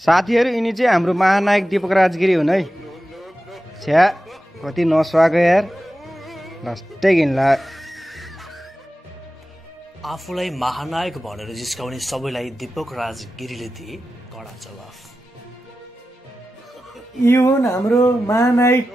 साथीहरू यिनी चाहिँ हाम्रो महानायक दिपक राजगिरी हुन् है। छ्या कति नसुहाएको यार। लास्टै घिन्ला। आफूलाई महानायक भनेर जिस्काउने सबैलाई दीपक राज गिरीले दिए कडा जवाफ। यी हुन् हाम्रो महानायक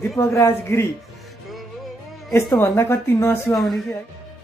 दिपक राज गिरी यस्तो भन्दा कति नसुहाउने कि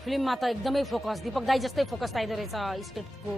फिल्ममा त एकदमै फोकस दिपक दाई जस्तै फोकस चाहिँदो रहेछ स्क्रिप्टको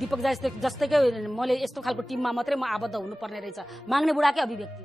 दिपक दाई जस्तै जस्तैकै मैले यस्तो खालको टिममा मात्रै म आबद्ध हुनुपर्ने रहेछ। माग्ने बुढाकै अभिव्यक्ति।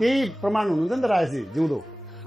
त्यही प्रमाण हुनुहुन्छ नि त राजेशजी जिउँदो।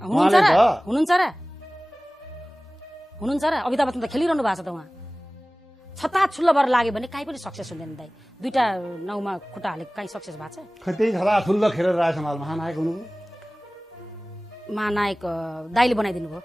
हुनुहुन्छ र हुनुहुन्छ र। हुनुहुन्छ र। अमिताभ बच्चन त खेलिरहनु भएको छ त उहाँ। छता छुल्लो भएर लाग्यो भने काहीँ पनि सक्सेस हुँदैन दाई। दुइटा नाउमा खुट्टा हालेको काहीँ सक्सेस भएको छ। खै त्यही छला ठुल्लो खेलेर राज महानायक हुनुभयो। महानायक अ, दाईले बनाइदिनु भयो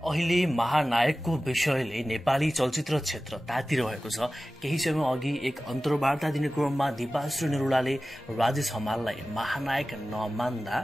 अहिले महानायकको विषयले नेपाली चलचित्र क्षेत्र तातिरहेको छ। केही समय अघि एक अन्तर्वार्ता दिने क्रममा दिपाश्री निरुलाले राजेश हमाललाई महानायक नमान्दा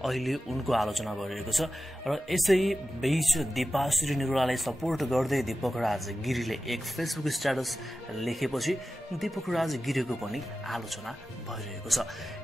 अहिले उनको आलोचना भइरहेको छ र यसै बीच दिपाश्री निरुलालाई सपोर्ट गर्दै दीपक राज गिरीले एक फेसबुक स्ट्याटस लेखेपछि दीपक राज गिरीको पनि आलोचना भइरहेको छ।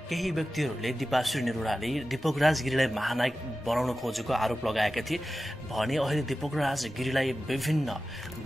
केही व्यक्तिहरूले दिपाश्री निरुलाले दीपक राज गिरीलाई महानायक बनाउन खोजेको आरोप लगाएका थिए। भने अहिले दीपक राज गिरीलाई विभिन्न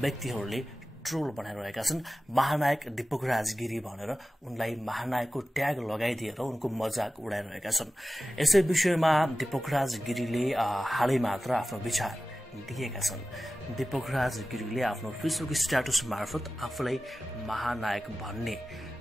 व्यक्तिहरूले ट्रोल बनाइरहेका छन्। महानायक दीपक राजगिरी भनेर उनलाई महानायकको ट्याग लगाइदिएर उनको मजाक उडाइरहेका छन्। यसै विषयमा दीपक राज गिरीले अ, हालै मात्र आफ्नो विचार दिएका छन्। दीपक राज गिरीले आफ्नो फेसबुक स्ट्याटस मार्फत आफूलाई महानायक भन्ने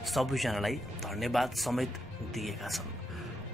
सबैजनालाई धन्यवाद समेत दिएका छन्।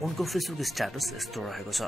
उनको फेसबुक स्ट्याटस यस्तो रहेको छ।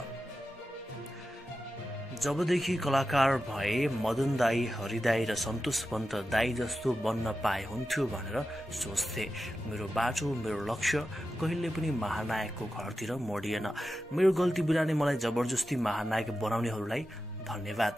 जबदेखि कलाकार भए मदन दाई हरिदाई र सन्तोष पन्त दाई जस्तो बन्न पाए हुन्थ्यो भनेर सोच्थे। मेरो बाटो मेरो लक्ष्य कहिले पनि महानायकको घरतिर मोडिएन। मेरो गल्ती बिना नै मलाई जबरजस्ती महानायक बनाउनेहरूलाई धन्यवाद।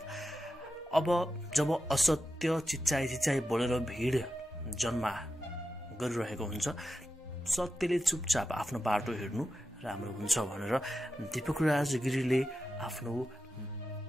अब जब असत्य चिच्चाइ चिच्चाइ बोलेर भिड जन्मा गरिरहेको हुन्छ सत्यले चुपचाप आफ्नो बाटो हिँड्नु राम्रो हुन्छ भनेर दीपक राज गिरीले आफ्नो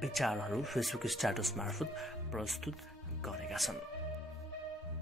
विचारहरू फेसबुक स्ट्याटस मार्फत प्रस्तुत गरेका छन्।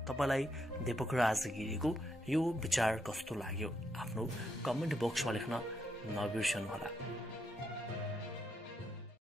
तपाईँलाई दीपक राज गिरीको यो विचार कस्तो लाग्यो? आफ्नो कमेन्ट बक्समा लेख्न नबिर्सनुहोला।